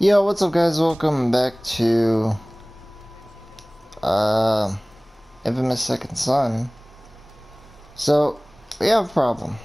Yo, what's up guys? Welcome back to uh, Infamous Second Son. So, we have a problem.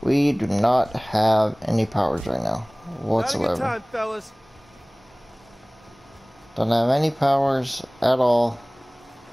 We do not have any powers right now, whatsoever. Time, fellas. Don't have any powers at all.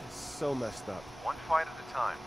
So messed up. One fight at a time.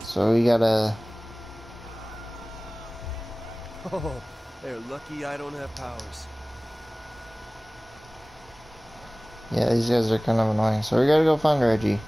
So we gotta... Oh, they're lucky I don't have powers. Yeah, these guys are kind of annoying. So we gotta go find Reggie.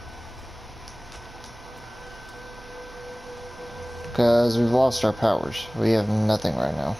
Because we've lost our powers. We have nothing right now.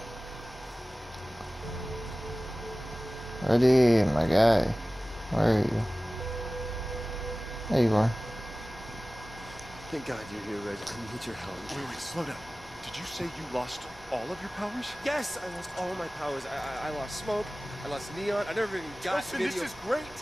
Ready, my guy. Where are you? There you are. Thank God you're here, Reggie. I need your help. Wait, wait, slow down. Did you say you lost all of your powers? Yes, I lost all my powers. I, I, I lost smoke. I lost neon. I never even got Justin, video. this is great.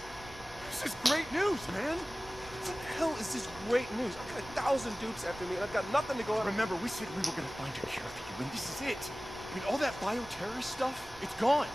This is great news, man. What the hell is this great news? I've got a thousand dupes after me, and I've got nothing to go on. Remember, we said we were gonna find a cure for you, and this is it. I mean, all that bioterrorist stuff, it's gone.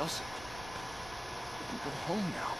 Elsa, we can go home now.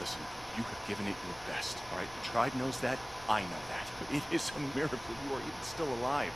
Listen, you have given it your best, all right? The tribe knows that. I know that. But it is a miracle you are even still alive.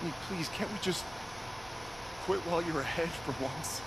I mean, please, can't we just quit while you're ahead for once?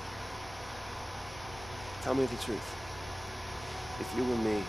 Tell me the truth. If you were me,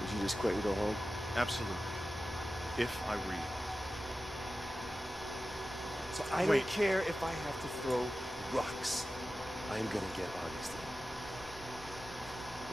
would you just quit and go home? Absolutely. If I were you. So I Wait. don't care if I have to throw rocks. I am gonna get Augustine.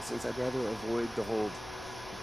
Since I'd rather avoid the whole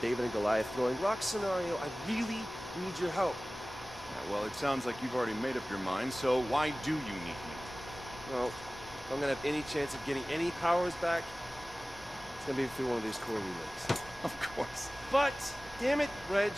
David and Goliath throwing rocks scenario, I really need your help. Yeah, well, it sounds like you've already made up your mind, so why do you need me? Well, if I'm gonna have any chance of getting any powers back, it's gonna be through one of these core relays. Of course. But, damn it, Reg,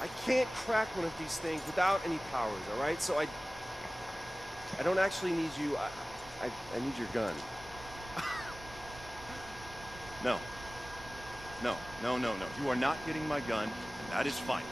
I can't crack one of these things without any powers, alright? So I... I don't actually need you, I, I, I need your gun. No. No, no, no, no. You are not getting my gun, and that is fine.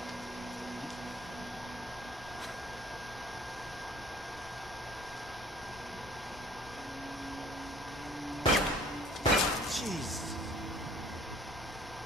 Jeez.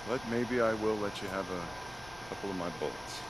But maybe I will let you have a couple of my bullets.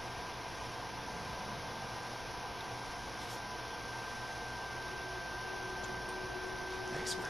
Thanks, man.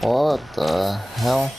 What the hell?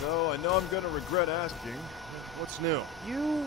So I know I'm gonna regret asking. What's new? You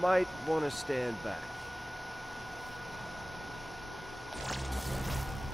might want to stand back.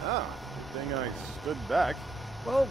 Ah, good thing I stood back. Well,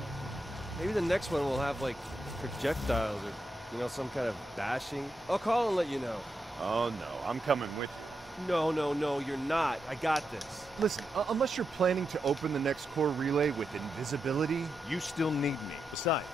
maybe the next one will have, like, projectiles or, you know, some kind of bashing. I'll call and let you know. Oh no, I'm coming with you. No, no, no, you're not. I got this. Listen, uh, unless you're planning to open the next core relay with invisibility, you still need me. Besides,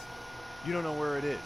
you don't know where it is.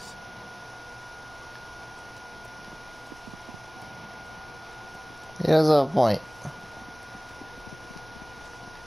He has a point.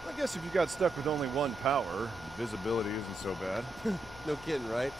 I guess if you got stuck with only one power, visibility isn't so bad. No kidding, right?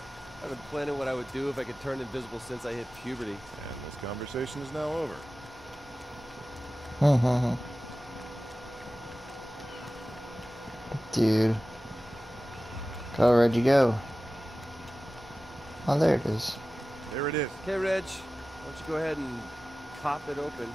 I've been planning what I would do if I could turn invisible since I hit puberty. And this conversation is now over. Dude. Go, Reggie, go. Oh, there it is. There it is. Okay, Reg, why don't you go ahead and cop it open?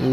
What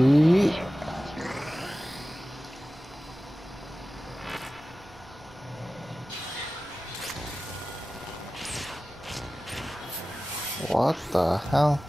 the hell?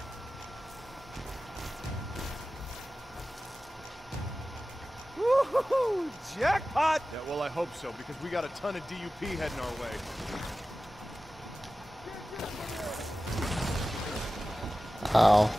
Woohoo! Jackpot! Yeah, well, I hope so, because we got a ton of DUP heading our way. Ow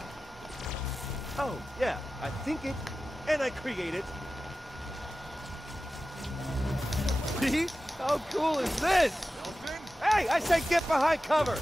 think it, and I create it. See? How cool is this? Hey, I said get behind cover!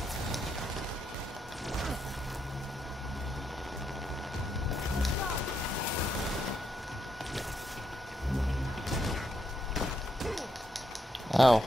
Ow.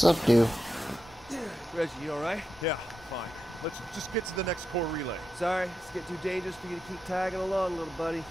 Subdue. Reggie, you alright? Yeah, fine. Let's just get to the next core relay. Sorry, it's getting too dangerous for you to keep tagging along, little buddy.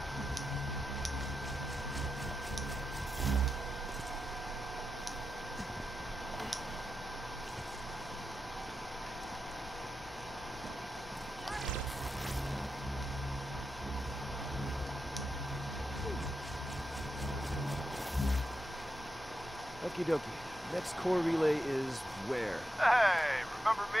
Okie dokie. Next core relay is where? Hey, remember me?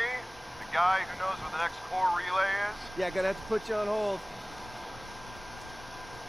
The guy who knows where the next core relay is? Yeah, gonna have to put you on hold.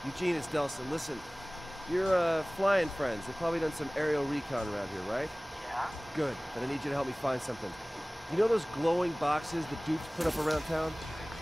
Eugene, it's Delsin. Listen, you're uh, flying friends. They've probably done some aerial recon around here, right? Yeah? Good. Then I need you to help me find something. You know those glowing boxes the dupes put up around town?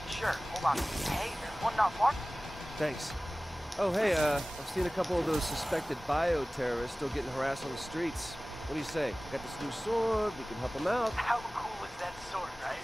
Sure, hold on. Hey, there's one not far. Thanks. Oh, hey, uh, I've seen a couple of those suspected bio-terrorists still getting harassed on the streets. What do you say? I Got this new sword, we can help them out. How cool is that sword, right?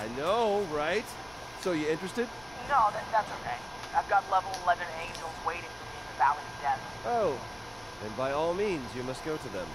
I know, right? So you interested? No, that, that's okay. I've got level 11 angels waiting for me in the Valley of Death. Oh, then by all means, you must go to them.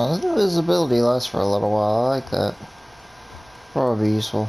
Oh, this invisibility lasts for a little while. I like that. Probably useful.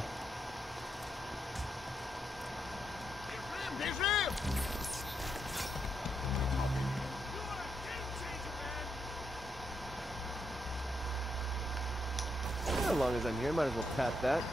As long as I'm here, might as well tap that.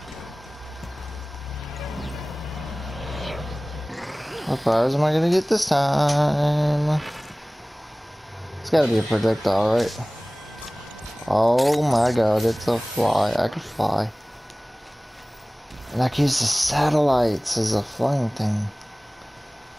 What prize am I gonna get this time? It's gotta be a projectile, right? Oh my god, it's a fly. I can fly. And I can use the satellites as a flying thing.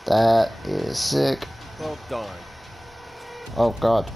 That is sick. Well, darn. Oh god.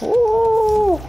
Woo!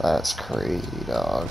That's crazy, dog.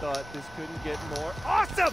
Thought this couldn't get more awesome!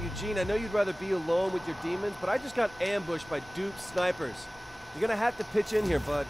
Eugene, I know you'd rather be alone with your demons, but I just got ambushed by dupe snipers. You're gonna have to pitch in here, bud.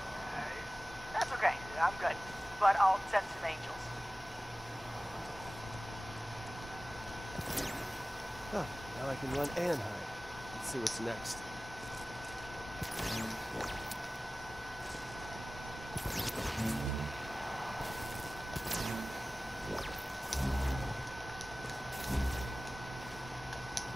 That's okay. I'm good. But I'll send some angels. Huh, now I can run and hide. Let's see what's next.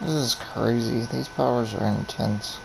This is crazy. These powers are intense.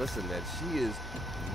Listen, man, she is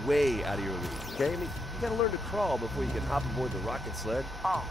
way out of your league, okay? I mean, you gotta learn to crawl before you can hop aboard the rocket sled. Oh.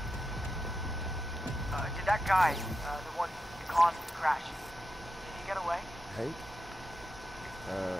Uh, did that guy, uh, the one that caused the crash, did he get away? Hank? Uh,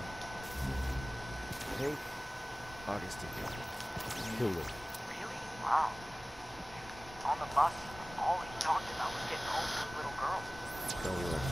Hank Augustine. Killed him. Really? Wow. On the bus, all he talked about was getting home to his little girl. Don't worry.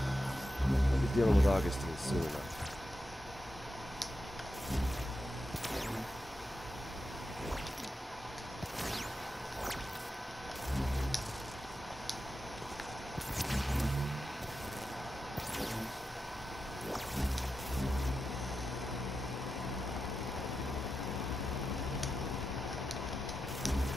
We'll be dealing with Augustine soon enough.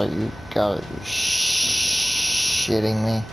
Oh, you be shitting me.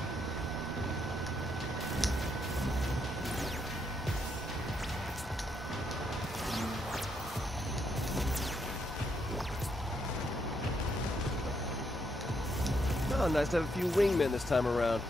Oh, nice to have a few wingmen this time around.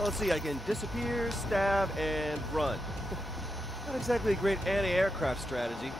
Oh, let's see, I can disappear, stab, and run. Not exactly a great anti-aircraft strategy.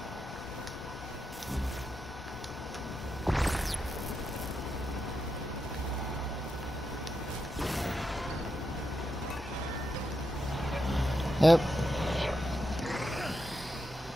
Yep.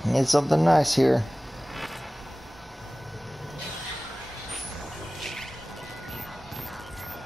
Need something nice here.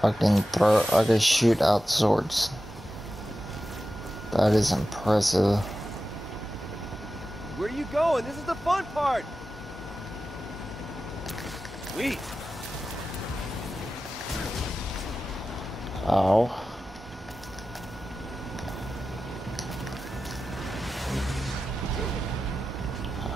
I can throw, I can shoot out swords. That is impressive. Where are you going? This is the fun part! Sweet! Ow.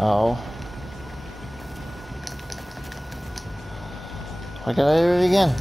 Ow. Why did I do it again?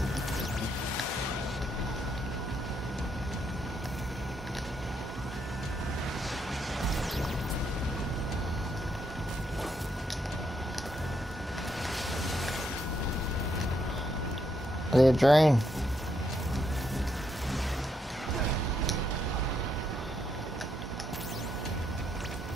They drain.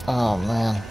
Oh man.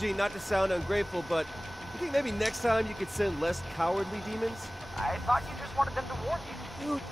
Eugene, not to sound ungrateful, but you think maybe next time you could send less cowardly demons? I thought you just wanted them to warn you. Dude,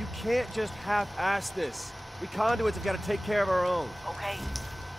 you can't just half-ass this. We conduits have got to take care of our own. Okay,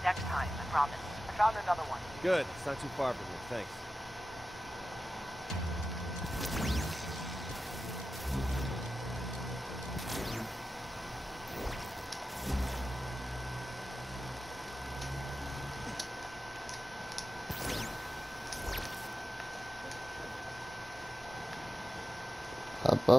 next time, I promise. I found another one. Good. It's not too far from here. Thanks.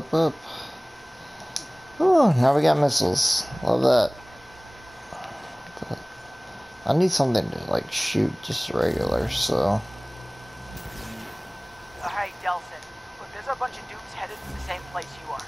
Up, up, up. Oh, now we got missiles. Love that. But I need something to like shoot just regular, so. Hey, Delsin. Look, there's a bunch of dupes headed to the same place you are.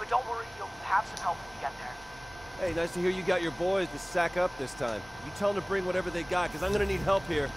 But don't worry, you'll have some help when you get there. Hey, nice to hear you got your boys to sack up this time. You tell them to bring whatever they got, because I'm going to need help here.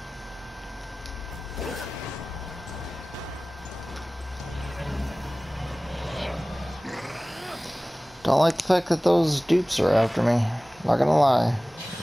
Don't like the fact that those dupes are after me. Not gonna lie.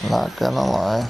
Not gonna lie.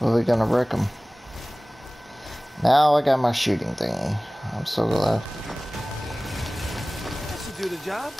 We're we gonna wreck them? Now I got my shooting thingy. I'm so glad. That should do the job.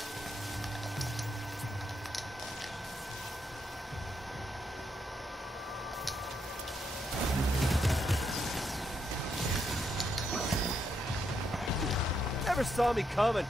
Never saw me coming.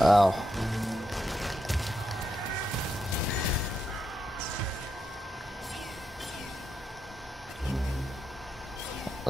Oh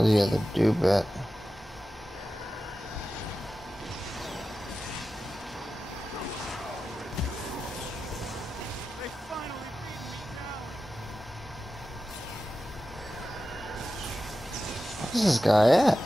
yeah, the do bet. This guy at?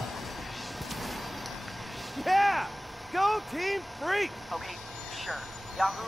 Yeah! Go Team Freak! Okay, sure. Yahoo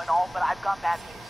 and all, but I've got bad news.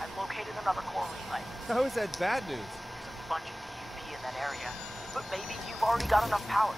I've located another core relay. How is that bad news? There's a bunch of DUP in that area. But maybe you've already got enough powers.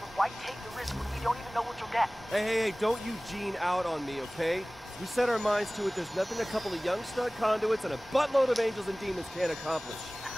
But why take the risk when we don't even know what you'll get? Hey, hey, hey, don't you Gene out on me, okay? We set our minds to it. There's nothing a couple of young stud conduits and a buttload of angels and demons can't accomplish.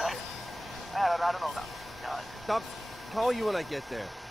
I, don't, I don't know about Stop. Call you when I get there.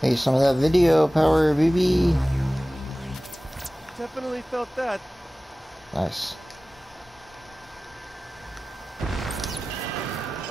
Hey, some of that video power, baby. Definitely felt that. Nice.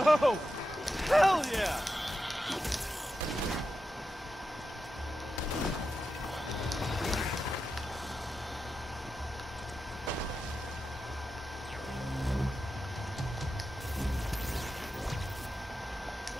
Oh, hell yeah!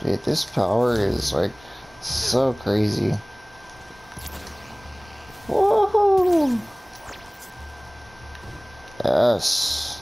Dude, this power is like so crazy. Woohoo! Yes.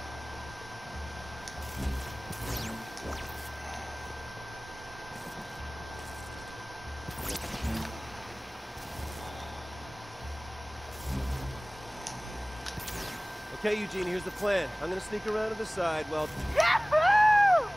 Okay, Eugene, here's the plan. I'm gonna sneak around to the side while... Yahoo!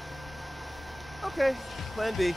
Okay, plan B.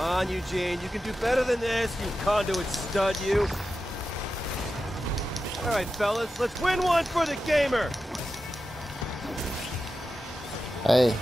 on, Eugene, you can do better than this, you conduit stud, you. All right, fellas, let's win one for the gamer. Hey.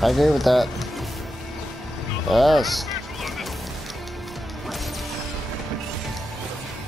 I agree with that. Yes.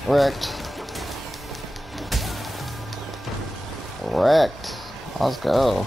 Wrecked. Wrecked. Let's go.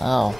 Ow.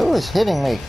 Who is hitting me?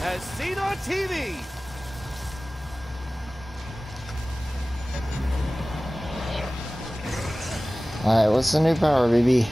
As seen on TV. Alright, what's the new power, baby?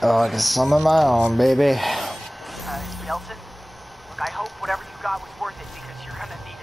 Oh, I can summon my own, baby. Uh, Nelson, look, I hope whatever you got was worth it because you're gonna need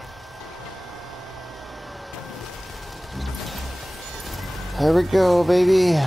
it. Here we go, baby.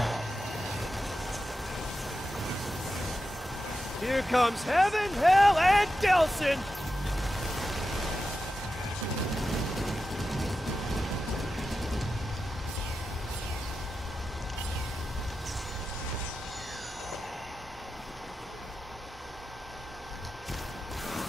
Here comes heaven, hell, and Delsin.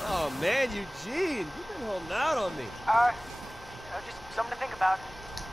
Oh man, Eugene, you've been holding out on me. Uh, you know, just something to think about.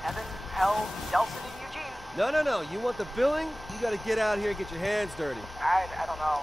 Heaven, hell, Delsin, and Eugene. No, no, no. You want the billing? You got to get out here and get your hands dirty. I, I don't know.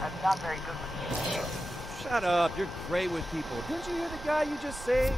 I'm not very good with these. Shut up. You're great with people. Didn't you hear the guy you just saved?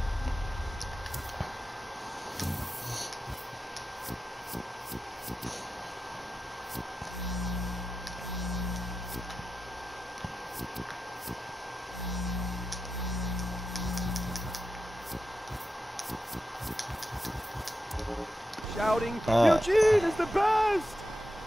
Shouting, Uh. Eugene is the best!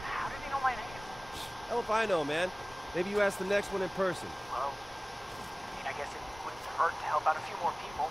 How did he know my name? Hell if I know, man. Maybe you ask the next one in person. Well, I mean, I guess it wouldn't hurt to help out a few more people.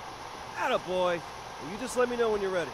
Attaboy. Well, you just let me know when you're ready.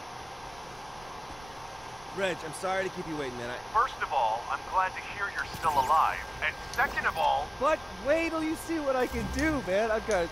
Reg, I'm sorry to keep you waiting, man. I... First of all, I'm glad to hear you're still alive. And second of all, But wait till you see what I can do, man. I've got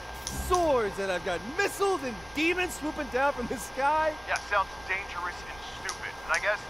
swords and I've got missiles and demons swooping down from the sky. yeah, sounds dangerous and stupid. And I guess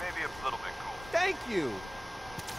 maybe it's a little bit cool. Thank you.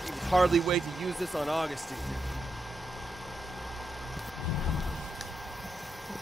I can hardly wait to use this on Augustine.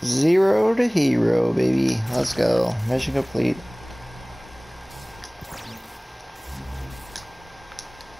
Zero to hero, baby. Let's go. Mission complete.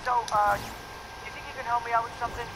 So, uh, you think you can help me out with something?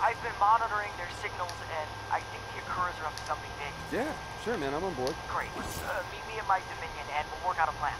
I've been monitoring their signals, and I think the Akuras are up to something big. Yeah, sure, man. I'm on board. Great. Uh, meet me at my Dominion, and we'll work out a plan.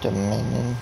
Dominion.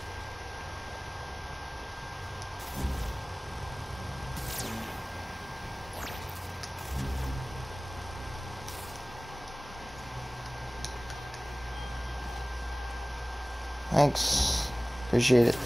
Thanks. Appreciate it.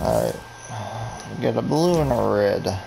Alright. Get a blue and a red.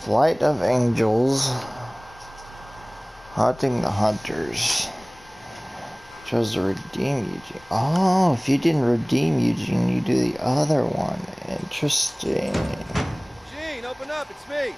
Flight of Angels. Hunting the Hunters. Chose to redeem Eugene. Oh, if you didn't redeem Eugene, you do the other one. Interesting. Gene, open up. It's me.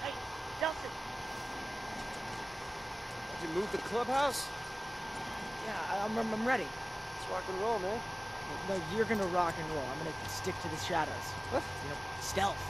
Hey, Delsin. Did you move the clubhouse? Yeah, I- I'm, I'm, I'm ready. Let's rock and roll, man. No, you're gonna rock and roll. I'm gonna stick to the shadows. What? You know, stealth.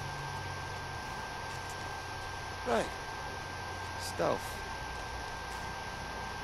Right. Stealth.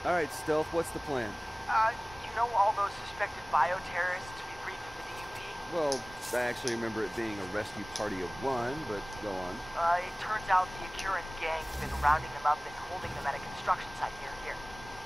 All right, Stealth, what's the plan? Uh, you know all those suspected bioterrorists we briefed at the DUP? Well, I actually remember it being a rescue party of one, but go on. Uh, it turns out the Akuran gang's been rounding them up and holding them at a construction site near here.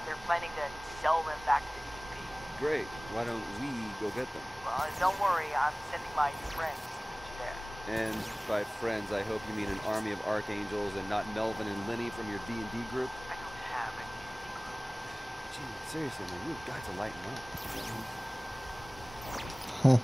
They're planning to sell them back to the DUP. Great. Why don't we go get them? Uh, don't worry, I'm sending my friends to meet you there. And by friends, I hope you mean an army of archangels and not Melvin and Lenny from your D&D group. I don't have a group. Gee, seriously, man, you've got to lighten up. Why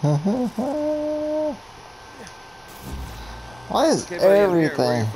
is Okay, buddy, I'm here. Everything?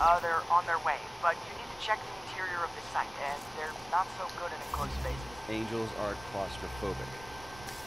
Uh, they're on their way, but you need to check the interior of the site, and they're not so good in enclosed spaces. Angels are claustrophobic.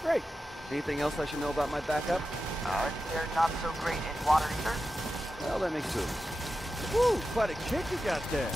Great. Anything else I should know about my backup? Uh, they're not so great in water either. Well, that makes two of. Woo, quite a kick you got there.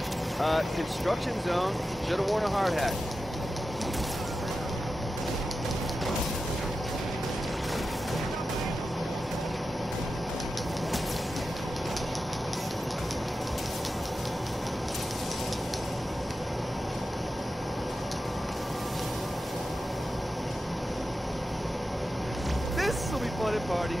Be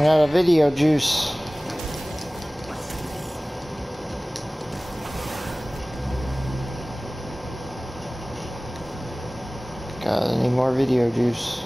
running out of video juice. God, I need more video juice.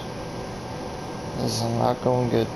This is not going good.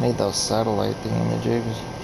Need those satellite images.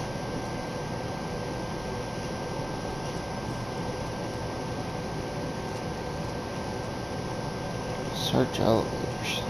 Search elevators.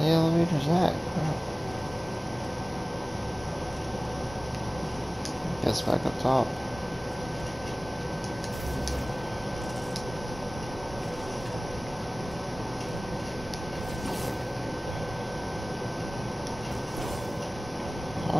Where the elevator's at? Guess back up top.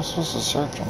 How am I supposed to search him.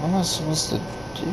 What am I supposed to do?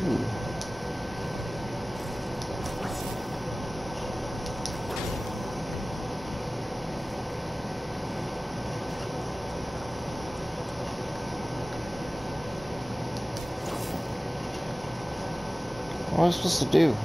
What am I supposed to do?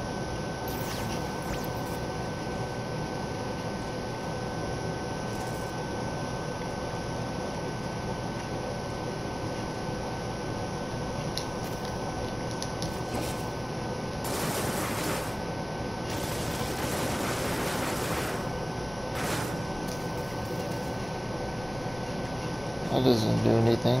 That doesn't do anything.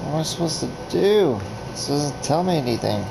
What am I supposed to do? This doesn't tell me anything.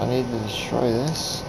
I need to destroy this.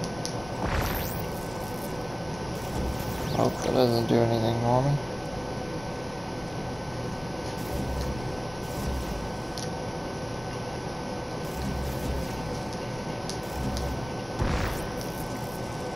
Oh, that doesn't do anything for me.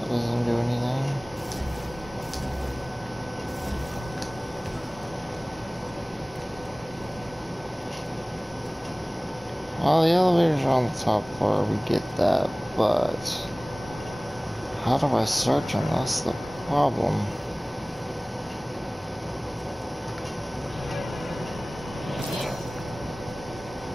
That doesn't do anything. Well, the the top floor, we get that, but how do I search them? That's the problem.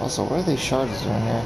Also, what are these shards doing here?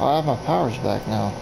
Oh, I have my powers back now.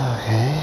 Okay.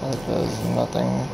That does nothing.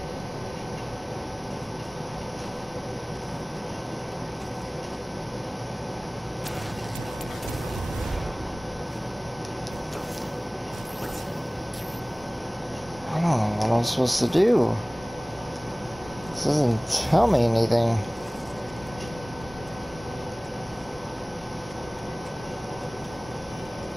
I don't know what I'm supposed to do. This doesn't tell me anything.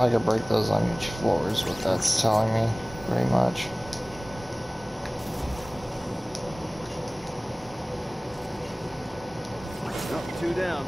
I could break those on each floor is what that's telling me, pretty much. Oh, two down.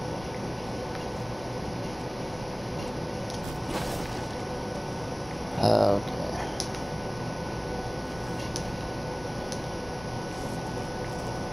Okay.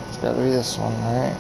It's gotta be this one, right?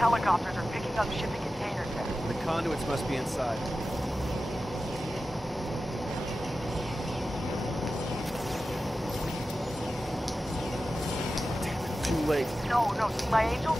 Helicopters are picking up shipping containers there. The conduits must be inside. Too late. No, no, see my angel?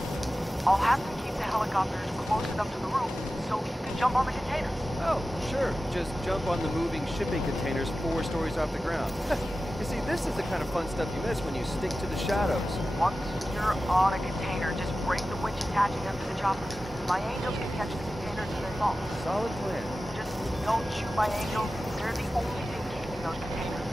I'll have to keep the helicopters close enough to the roof so you can jump on the container. Oh, sure. Just jump on the moving shipping containers four stories off the ground. see, this is the kind of fun stuff you miss when you stick to the shadows. Once you're on a container, just break the winch attaching them to the chopper. My angels can catch the containers as they fall. Solid plan. Just don't shoot my angels. They're the only thing keeping those containers.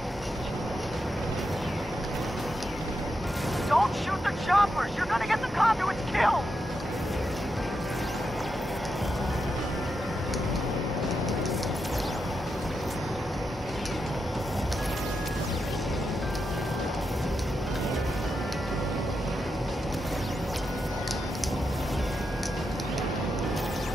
Don't shoot the choppers! You're gonna get the conduits killed!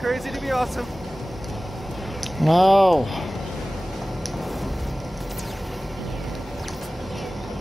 Crazy to be awesome. No!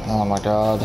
Oh my god.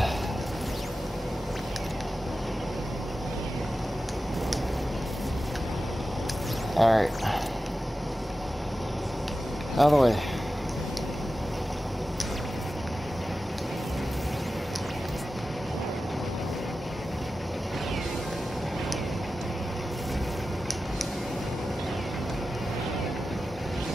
Alright. Out of the way.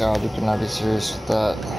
God, you cannot be serious with that.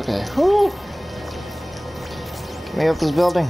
Okay. Whew. Get me up this building.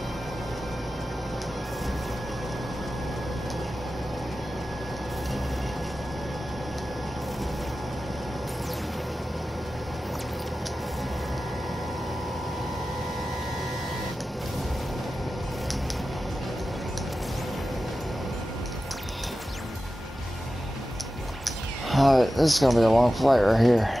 This is gonna be a long flight right here.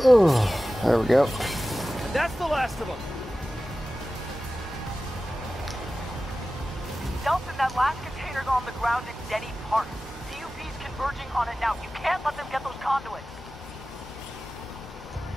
Oh, there we go. And that's the last of them. Delsin, that last container's on the ground in Denny Park. DUP's converging on it now. You can't let them get those conduits.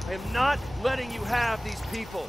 I am not letting you have these people.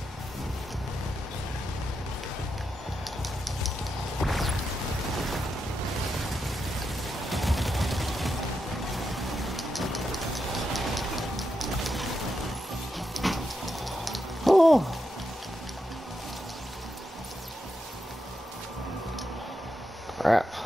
Crap.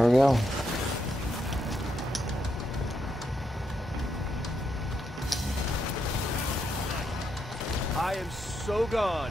There we go. I am so gone.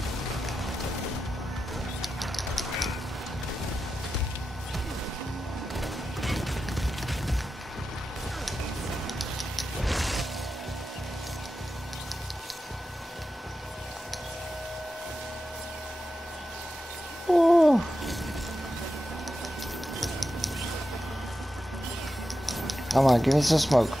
Come on, give me some smoke.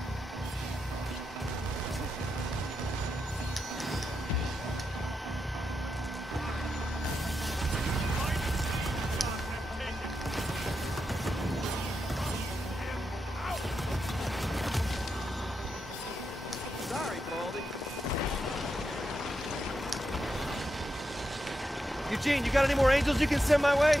Eugene, you got any more angels you can send my way?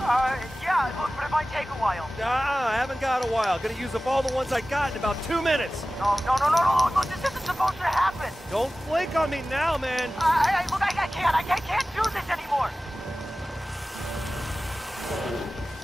Uh, yeah, look, but it might take a while. Ah, I haven't got a while. Gonna use up all the ones I got in about two minutes. No, no, no, no, no, look, this isn't supposed to happen. Don't flake on me now, man. I, I, look, I, I can't, I, I can't do this anymore.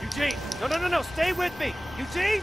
Eugene, no, no, no, no, stay with me. Eugene?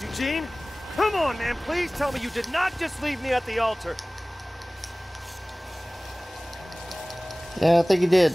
Eugene? Come on, man, please tell me you did not just leave me at the altar. Yeah, I think he did.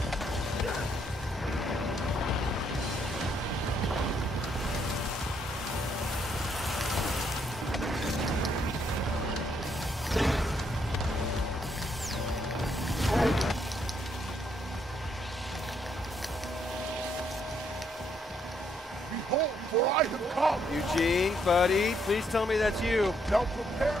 Come. Eugene, buddy, please tell me that's you. Now prepare.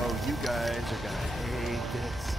Oh, you guys are gonna hate this.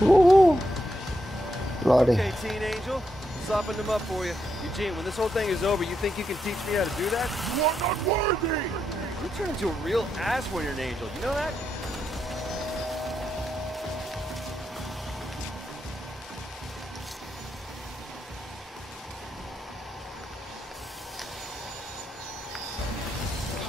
Woohoo! Lordy. Okay, Teen Angel, softened them up for you. Eugene, when this whole thing is over, you think you can teach me how to do that? You are not worthy. You turn into a real ass when you're an angel. You know that?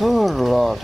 Oh lord.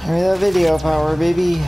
Give me that video power, baby.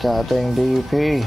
Goddamn DUP.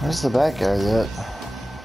Where's the back guy at?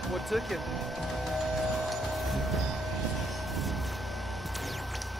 What took you?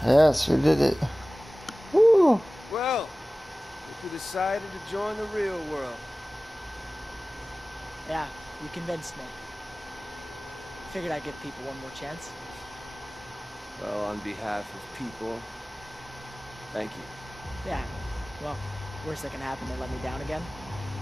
Yes, we did it. Woo! Well, if you decided to join the real world. Yeah, you convinced me. Figured I'd give people one more chance. Well, on behalf of people, thank you. Yeah, well, worst that can happen, they let me down again.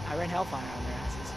I ran hellfire on their asses.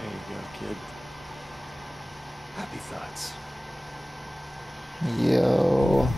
There you go, kid. Happy thoughts. Yo.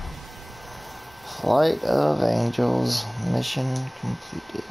Flight of Angels mission completed.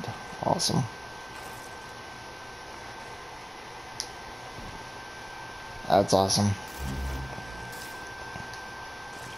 Awesome. That's awesome.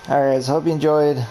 Alright guys, hope you enjoyed.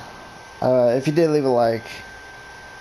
Uh, if you did, leave a like.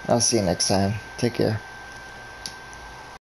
I'll see you next time. Take care.